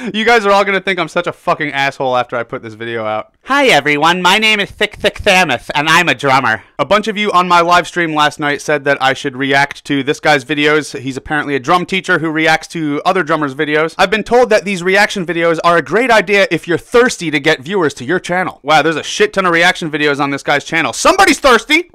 You guys are all gonna think I'm such a fucking asshole after I put this video out. Hi everyone, my name is Thick Thick Thamus, and I'm a drummer. A bunch of you on my live stream last night said that I should react to this guy's videos. He's apparently a drum teacher who reacts to other drummers' videos. I've been told that these reaction videos are a great idea if you're thirsty to get viewers to your channel. Wow, there's a shit ton of reaction videos on this guy's channel. Somebody's thirsty!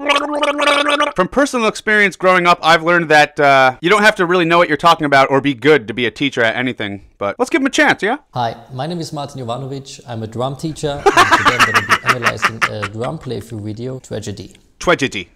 From personal experience growing up, I've learned that uh, you don't have to really know what you're talking about or be good to be a teacher at anything. But let's give him a chance, yeah? Hi, my name is Marthyn Jovanovic. I'm a drum teacher. and today I'm going to be analyzing a drum playthrough video, Tragedy. Tragedy.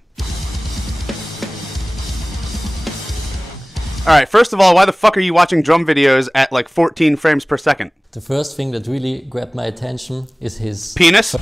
Alright, first of all, why the fuck are you watching drum videos at like 14 frames per second? The first thing that really grabbed my attention is his Penis?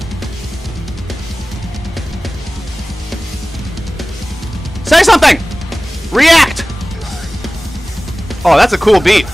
Say something! React! Oh, that's a cool beat.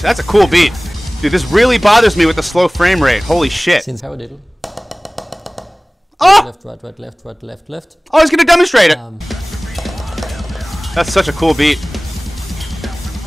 That's a cool beat. Dude, this really bothers me with the slow frame rate. Holy shit. since how paradiddle. Oh! Left, right, right, left, right, left, left. Oh, he's gonna demonstrate it. Um, That's such a cool beat.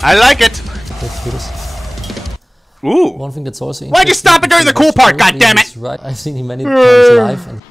I like it. let's do this. Ooh. One thing that's also Why'd you stop it during the cool part, goddammit? Right, I've seen him many times live, and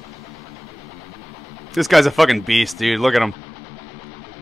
This guy's a fucking beast, dude. Look at him.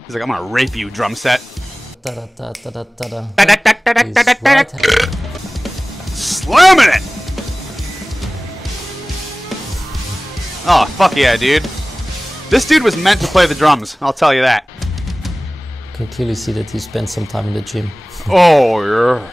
He's like, I'm gonna rape you, drum set. Slamming it! Oh, fuck yeah, dude. This dude was meant to play the drums, I'll tell you that. You can clearly see that he spent some time in the gym. Oh, yeah.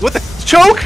What the? Choke?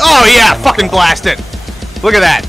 Oh, yeah, fucking blast it. Look at that.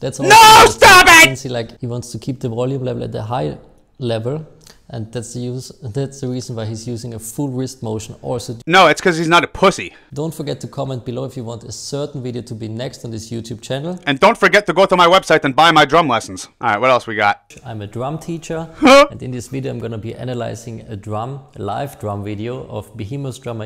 That's No, stop it! See like he wants to keep the volume level at the high level, and that's the use. That's the reason why he's using a full wrist motion. Also, No, it's because he's not a pussy. don't forget to comment below if you want a certain video to be next on this YouTube channel. And don't forget to go to my website and buy my drum lessons. Alright, what else we got? I'm a drum teacher, and in this video I'm gonna be analyzing a drum, a live drum video of Behemoth's drummer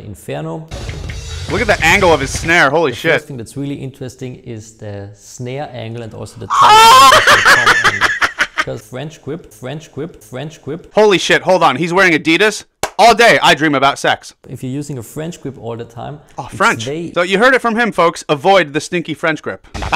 Inferno. Look at the angle of his snare, holy First shit. thing that's really interesting is the snare angle and also the. Because French grip, French grip, French grip. Holy shit, hold on. He's wearing Adidas? All day, I dream about sex. If you're using a French grip all the time, Oh, French. So you heard it from him, folks. Avoid the stinky French grip. What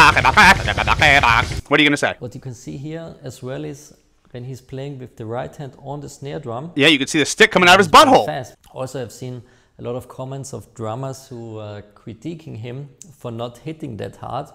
are you gonna say? what you can see here as well is when he's playing with the right hand on the snare drum. Yeah, you can see the stick coming out of his butthole. Fast. Also, I've seen a lot of comments of drummers who are critiquing him for not hitting that hard.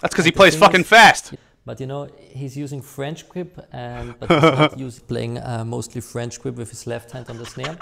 That's because he plays fucking is- fast. But you know, he's using French grip, and but he's not using, playing uh, mostly French grip with his left hand on the snare.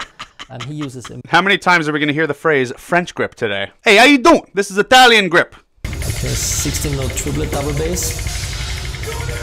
Um, he uses How many times are we gonna hear the phrase French grip today? Hey, how you doing? This is Italian grip. Okay, 16 note triplet double bass.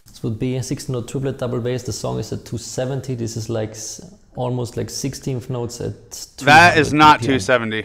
This would be a 16 note triplet double bass. The song is at 270. This is like almost like 16th notes at. That is not BPM. 270.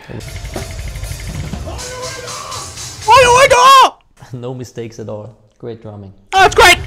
Oh, oh, oh! No mistakes at all. Great drumming. Oh, it's great!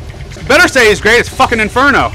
Better say he's great. It's fucking Inferno.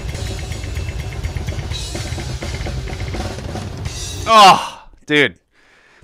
Oh, dude.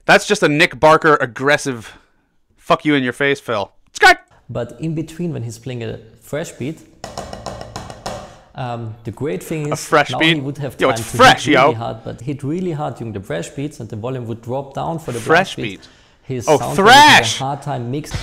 That's just a Nick Barker aggressive fuck you in your face, Phil. It's great! But in between, when he's playing a fresh beat, um, the great thing is fresh now beat? he would have Yo, time it's to fresh, hit really yo. hard, but hit really hard during the fresh beats, and the volume would drop down for the Fresh beat. beat. His Oh, sound would have thrash! a hard time mixing.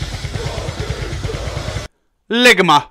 Ligma.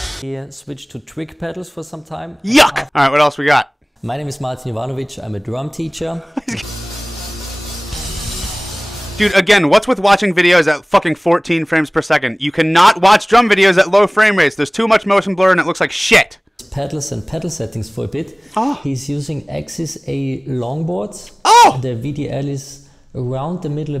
He switched to trick pedals for some time. Yuck! Alright, what else we got? My name is Marthyn Jovanovic. I'm a drum teacher. Dude, again, what's with watching videos at fucking 14 frames per second? You cannot watch drum videos at low frame rates. There's too much motion blur and it looks like shit. pedals and pedal settings for a bit. Oh. He's using Axis A longboards. Oh! The VDL is around the middle, a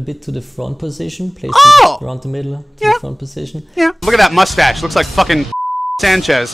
bit to the front position. Placed Oh! around the middle to Yeah. the front position. Yeah. Look at that mustache. Looks like fucking Sanchez.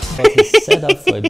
Set up for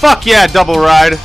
Fuck yeah, double ride.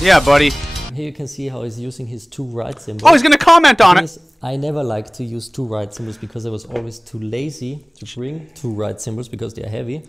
Yeah, buddy. Here you can see how he's using his two right cymbals. Oh, he's gonna comment on it. I never like to use two right cymbals because I was always too lazy to bring two right cymbals because they are heavy.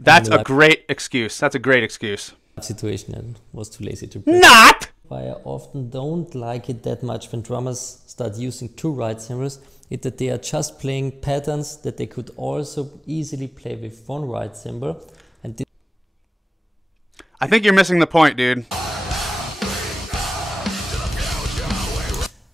That's a like- great excuse. That's a great excuse. Situation and was too lazy to bring. Not! Why I often don't like it that much when drummers start using two right cymbals is that they are just playing patterns that they could also easily play with one right cymbal. And this- I think you're missing the point, dude.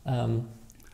Um,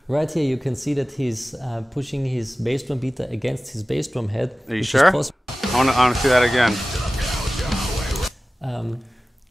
right here, you can see that he's uh, pushing his bass drum beater against his bass drum head. Are you sure? I want to see that again. Um,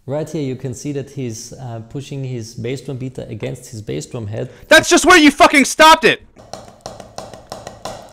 right here you can see that he's uh, pushing his bass drum beater against his bass drum head. That's just where you fucking stopped it.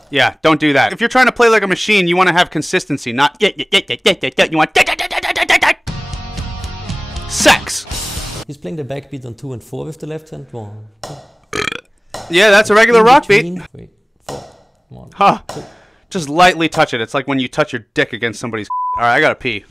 Yeah, don't do that. If you're trying to play like a machine, you want to have consistency, not yeah, yeah, yeah, yeah, yeah, yeah. You want sex. He's playing the backbeat on 2 and 4 with the left hand. One, two, Yeah, that's a regular rock beat. Three, four, one. Huh. Just lightly touch it. It's like when you touch your dick against somebody's. All right, I gotta pee.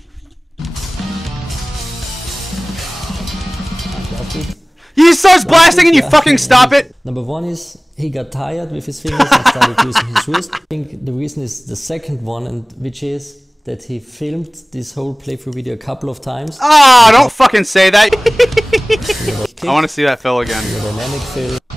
He starts blasting and you fucking stop it. Number one is he got tired with his fingers and started using his wrist. I think the reason is the second one, and which is that he filmed this whole playthrough video a couple of times. Ah, don't fucking say that. I want to see that fill again. the.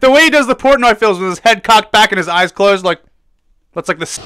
The way he does the Portnoy fills with his head cocked back and his eyes closed, like that's like this.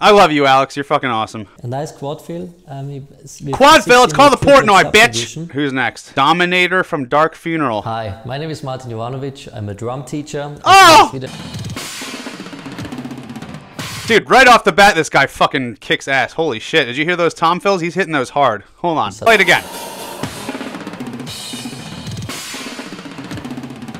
I love you, Alex. You're fucking awesome. A nice quad fill. Um, Quad fill. It's 16 called the Portnoy, bitch. Who's next? Dominator from Dark Funeral. Hi, my name is Marthyn Jovanovic. I'm a drum teacher. Oh! in this video- Dude, right off the bat, this guy fucking kicks ass. Holy shit. Did you hear those tom fills? He's hitting those hard. Hold on. Play it again.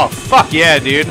Oh, fuck yeah, dude.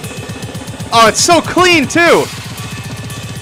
Oh, it's so clean, too.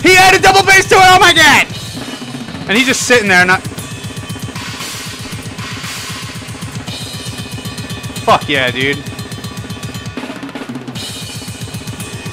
He added double bass to it. Oh, my God. And he's just sitting there, not. Fuck yeah, dude.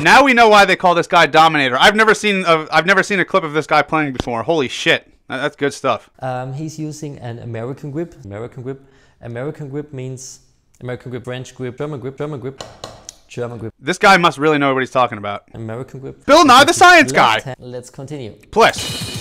Now we know why they call this guy Dominator. I've never seen a, I've never seen a clip of this guy playing before. Holy shit. That's good stuff. Um, he's using an American grip. American grip. American grip means American grip, French grip, German grip, German grip, German grip, This guy must really know what he's talking about. American grip. Bill Nye, the Left science guy. hand- Let's continue. Please.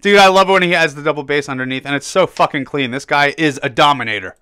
Dude, I love it when he has the double bass underneath, and it's so fucking clean. This guy is a dominator.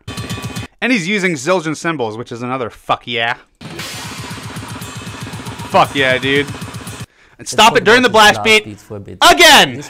And he's using Zildjian cymbals, which is another fuck yeah. Fuck yeah, dude. And stop it during the blast beat. bit. Again!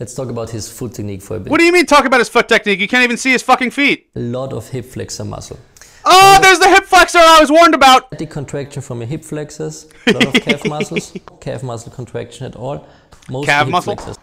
Let's talk about his foot technique for a bit. What do you mean talk about his foot technique? You can't even see his fucking feet. A lot of hip flexor muscle. Oh, there's the hip flexor I was warned about. The contraction from a hip flexors, a lot of calf muscles, calf muscle contraction at all. Most Calf hip muscle? flexors.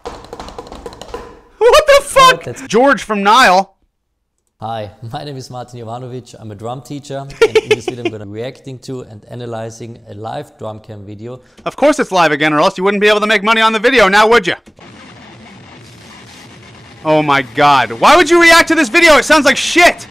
What the fuck? that's- George from Nile. Hi, my name is Marthyn Jovanovic. I'm a drum teacher, and in this video I'm going to be reacting to and analyzing a live drum cam video Of course it's live again, or else you wouldn't be able to make money on the video, now would you? Oh my god. Why would you react to this video? It sounds like shit!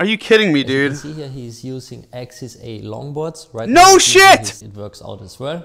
Are you kidding me, dude? see here he's using Axis A longboards. Right No now he's using shit! his- It works out as well.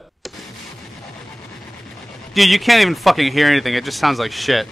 Dude, you can't even fucking hear anything. It just sounds like shit.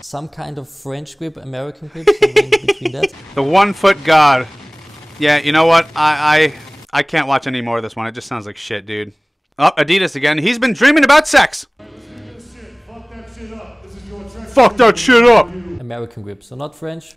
Some kind of French grip, American grip, between that. The one foot god. Yeah, you know what? I I I can't watch any more of this one. It just sounds like shit, dude. Oh, Adidas again. He's been dreaming about sex. Fuck that shit up. American grip, so not French.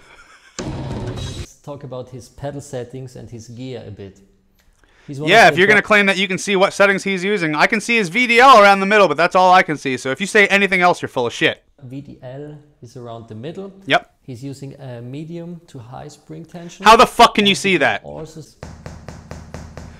Let's talk about his pedal settings and his gear a bit. He's one Yeah, if you're gonna claim that you can see what settings he's using, I can see his VDL around the middle, but that's all I can see. So if you say anything else, you're full of shit. VDL is around the middle. Yep. He's using a medium to high spring tension. How the fuck can you see that? Also,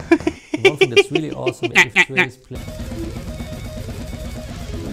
one thing that's really awesome Trey's play.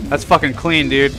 That's fucking clean, dude.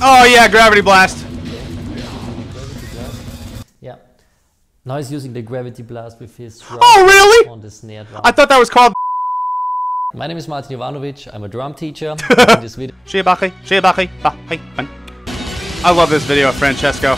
Oh yeah, gravity blast. Yeah. Now he's using the gravity blast with his oh, right Oh, really? on the snare drum. I thought that was called My name is Marthyn Jovanovic. I'm a drum teacher. in this video, Shibachi, Shibachi, Bachi, Ban. I love this video, Francesco.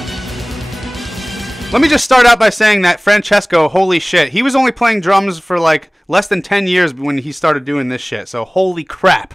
Let me just start out by saying that Francesco, holy shit, he was only playing drums for like less than 10 years when he started doing this shit. So holy crap.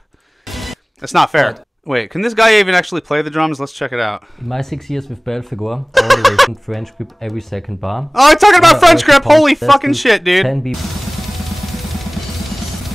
That's not fair. Wait, can this guy even actually play the drums? Let's check it out. in my six years with all the way French grip every second bar. Oh, I'm talking about French grip. Holy fucking shit, dude. 10 beat.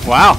Wow.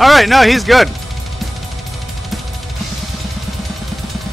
All right, no, he's good.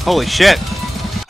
Holy shit.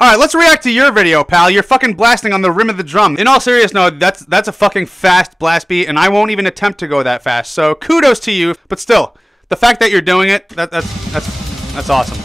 All right, let's react to your video, pal. You're fucking blasting on the rim of the drum. In all seriousness, no, that's that's a fucking fast blast beat, and I won't even attempt to go that fast. So kudos to you, but still, the fact that you're doing it, that, that's that's that's awesome.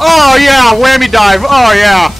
Oh yeah, whammy dive. Oh yeah.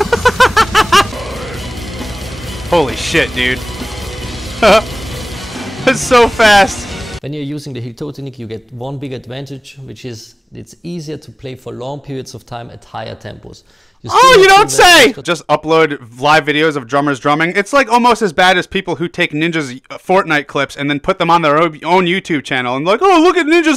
Holy shit, dude. That's so fast. When you're using the technique, you get one big advantage, which is it's easier to play for long periods of time at higher tempos. You Oh, still you don't say! Just upload live videos of drummers drumming. It's like almost as bad as people who take Ninja's uh, Fortnite clips and then put them on their own own YouTube channel and like, oh, look at Ninja's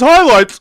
highlights.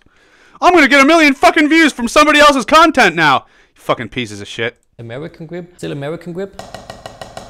I'm gonna get a million fucking views from somebody else's content now. You fucking pieces of shit. American grip, still American grip.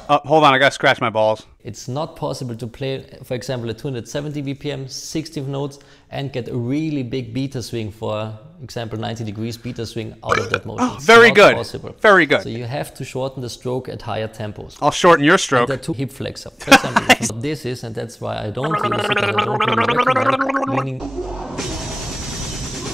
Oh, hold on, I gotta scratch my balls. It's not possible to play, for example, at 270 BPM, 16th notes, and get a really big beta swing for example 90 degrees beta swing out of that oh, motion. Oh, very good. Possible. Very good. So you have to shorten the stroke at higher tempos. I'll shorten your stroke. The two hip flexor. For example, this is, and that's why I don't use it, I don't really meaning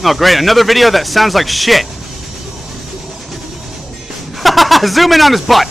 Oh, great. Another video that sounds like shit. Zoom in on his butt.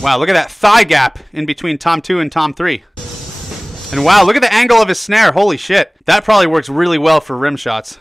Wow, look at that thigh gap in between Tom 2 and Tom 3. And wow, look at the angle of his snare. Holy shit. That probably works really well for rim shots.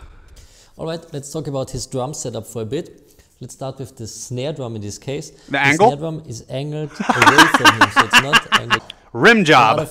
All right, let's talk about his drum setup for a bit. Let's start with the snare drum in this case. The angle? snare drum is angled away from him, so it's not angled. Rim job.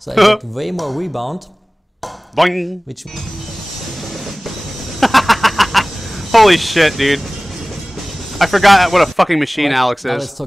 So I get way more rebound, Boing. which Holy shit, dude. I forgot what a fucking machine Alex is.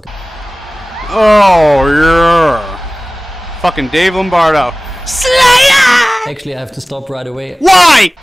Oh, yeah. Fucking Dave Lombardo. Slayer! Actually, I have to stop right away. Why?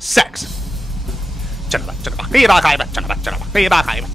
Sex.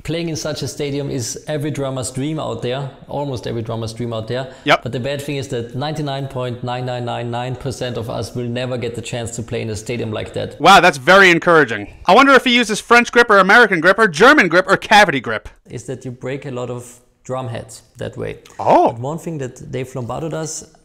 Playing in such a stadium is every drummer's dream out there, almost every drummer's dream out there. Yep. But the bad thing is that 99.9999% of us will never get the chance to play in a stadium like that. Wow, that's very encouraging. I wonder if he uses French grip or American grip or German grip or cavity grip. Is that you break a lot of drum heads that way. Oh. But one thing that Dave Lombardo does,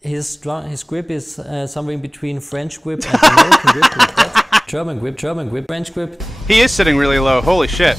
his drum, his grip is uh, somewhere in between French grip and American grip, like. German grip, German grip, French grip. He is sitting really low. Holy shit.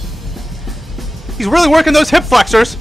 He's really working those hip flexors.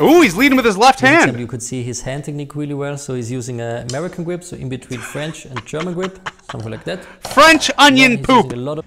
Ooh, he's leading with his left hand. you could see his hand technique really well. So he's using a American grip, so in between French and German grip, something like that. French onion poop. a lot of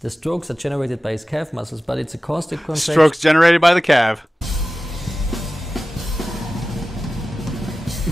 the strokes are generated by his calf muscles, but it's a constant contraction. Strokes generated by the calf.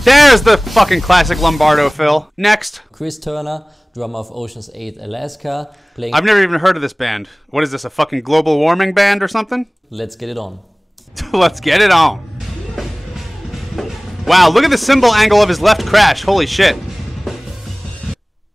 There's the fucking classic Lombardo fill. Next. Chris Turner, drummer of Oceans Ate Alaska, playing I've never even heard of this band. What is this, a fucking global warming band or something? Let's Get It On. Let's get it on. Wow, look at the cymbal angle of his left crash. Holy shit.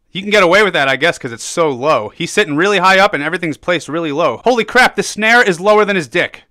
He can get away with that, I guess, because it's so low. He's sitting really high up and everything's placed really low. Holy crap, the snare is lower than his dick.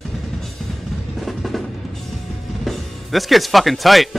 This kid's fucking tight.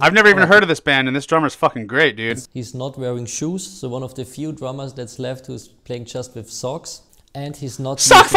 I've never even heard of this band, and this drummer's fucking great, dude. He's not wearing shoes, so one of the few drummers that's left who's playing just with socks. And he's not Sock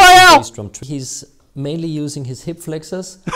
drum. He's mainly using his hip flexors.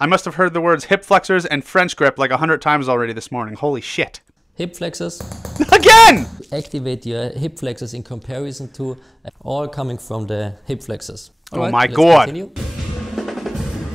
I must have heard the words hip flexors and French grip like a hundred times already this morning. Holy shit. hip flexors. Again! Activate your hip flexors in comparison to uh, all coming from the hip flexors. Oh Alright, my God. continue.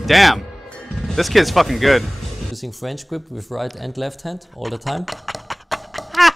Damn. This kid's fucking good. Using French grip with right and left hand all the time.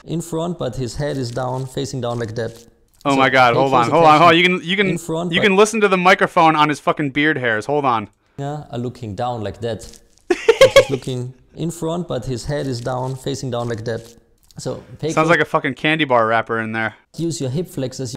In front, but his head is down, facing down like that. Oh So my god, hold on, hold on, hold on. You can you can front, you can listen to the microphone on his fucking beard hairs. Hold on. Yeah, are looking down like that. He's looking in front, but his head is down, facing down like that. So pay Sounds like a fucking candy bar wrapper in there. use your hip flexors.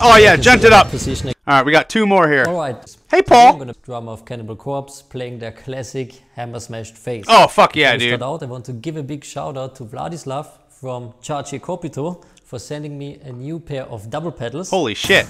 Oh yeah, gent it up. Positioning. All right, we got two more here. All right. Hey Paul. I'm gonna drum of Cannibal Corpse playing their classic hammer smashed face. Oh fuck yeah, dude. start out, I want to give a big shout out to Vladislav from Czarcie Kopyto for sending me a new pair of double pedals. Holy shit.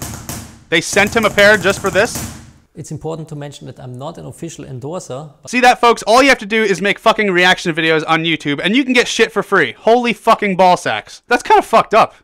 They sent him a pair just for this? It's important to mention that I'm not an official endorser, See that folks? All you have to do is make fucking reaction videos on YouTube and you can get shit for free. Holy fucking ball sacks. That's kind of fucked up.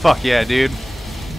Fuck yeah, dude.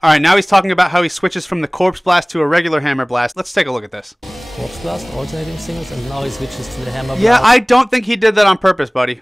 All right, now he's talking about how he switches from the corpse blast to a regular hammer blast. Let's take a look at this. Corpse Blast, alternating singles, and now he switches to the Hammer Blast. Yeah, I don't think he did that on purpose, buddy.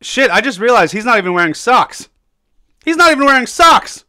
Shit, I just realized he's not even wearing socks. He's not even wearing socks.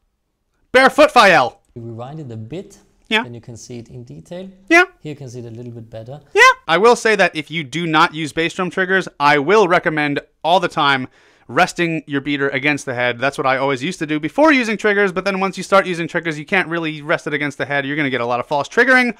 Barefoot Fael. rewind it a bit. Yeah. Then you can see it in detail. Yeah. Here you can see it a little bit better. Yeah. I will say that if you do not use bass drum triggers, I will recommend all the time resting your beater against the head. That's what I always used to do before using triggers, but then once you start using triggers, you can't really rest it against the head. You're going to get a lot of false triggering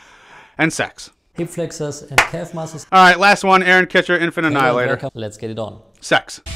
and sex. Hip flexors and calf muscles. All right, last one Aaron Kitcher, Infant Annihilator. Let's get it on. Sex.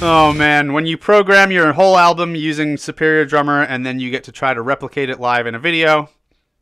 oh man, when you program your whole album using Superior Drummer and then you get to try to replicate it live in a video,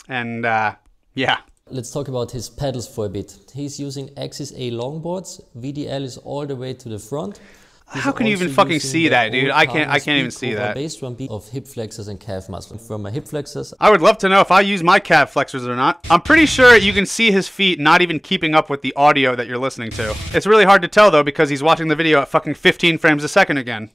and uh, yeah. Let's talk about his pedals for a bit. He's using Axis A longboards. VDL is all the way to the front. How can you even fucking see that, dude? I can't- I can't even see that. Drum beat of hip flexors and calf muscles. From my hip flexors, I would love to know if I use my calf flexors or not. I'm pretty sure you can see his feet not even keeping up with the audio that you're listening to. It's really hard to tell though because he's watching the video at fucking 15 frames a second again.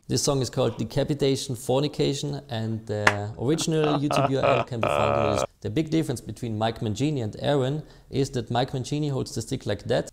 this song is called Decapitation Fornication, and the original YouTube URL can be found. This- The big difference between Mike Mangini and Aaron is that Mike Mangini holds the stick like that,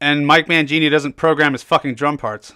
And Mike Mangini doesn't program his fucking drum parts.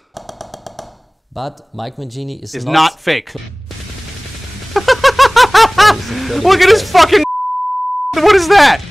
but Mike Mangini is, Is not fake. Look Look at his fucking. What is that?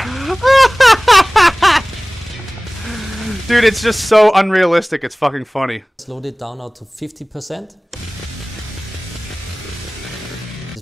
Dude, it's just so unrealistic. It's fucking funny. Slowed it down now to 50%.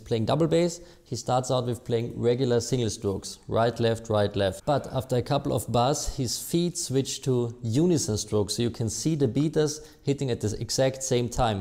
Playing double bass. He starts out with playing regular single strokes, right, left, right, left. But after a couple of bars, his feet switch to unison strokes, so you can see the beaters hitting at the exact same time.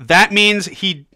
That means he.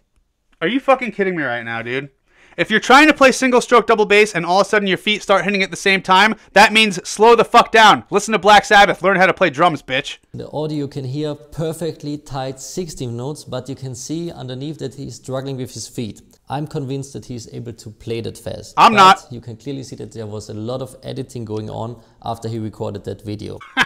Are you fucking kidding me right now, dude? If you're trying to play single stroke double bass and all of a sudden your feet start hitting at the same time, that means slow the fuck down. Listen to Black Sabbath. Learn how to play drums, bitch. The audio you can hear perfectly tight 16 notes, but you can see underneath that he's struggling with his feet. I'm convinced that he's able to play that fast. I'm But not. You can clearly see that there was a lot of editing going on after he recorded that video.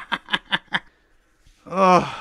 Oh,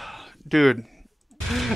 dude.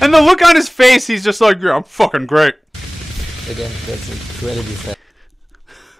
And the look on his face, he's just like, yeah, I'm fucking great. Again, that's incredibly fast.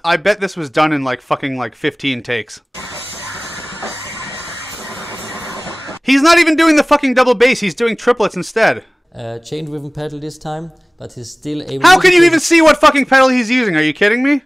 I bet this was done in like fucking like 15 takes. He's not even doing the fucking double bass, he's doing triplets instead. Uh, chain driven pedal this time, but he's still able How can you even see what fucking pedal he's using? Are you kidding me?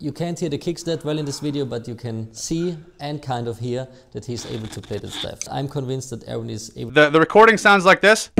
You can't hear the kicks that well in this video, but you can see and kind of hear that he's able to play that left. I'm convinced that Aaron is able The the recording sounds like this.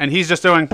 And he's just doing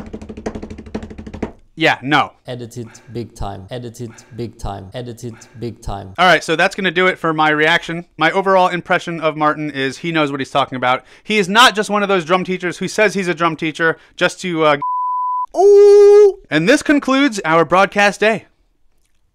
Yeah, no. edited big time, edited big time, edited big time. All right, so that's going to do it for my reaction. My overall impression of Marthyn is he knows what he's talking about. He is not just one of those drum teachers who says he's a drum teacher just to uh Ooh! And this concludes our broadcast day.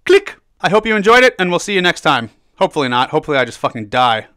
Click. I hope you enjoyed it and we'll see you next time. Hopefully not. Hopefully I just fucking die.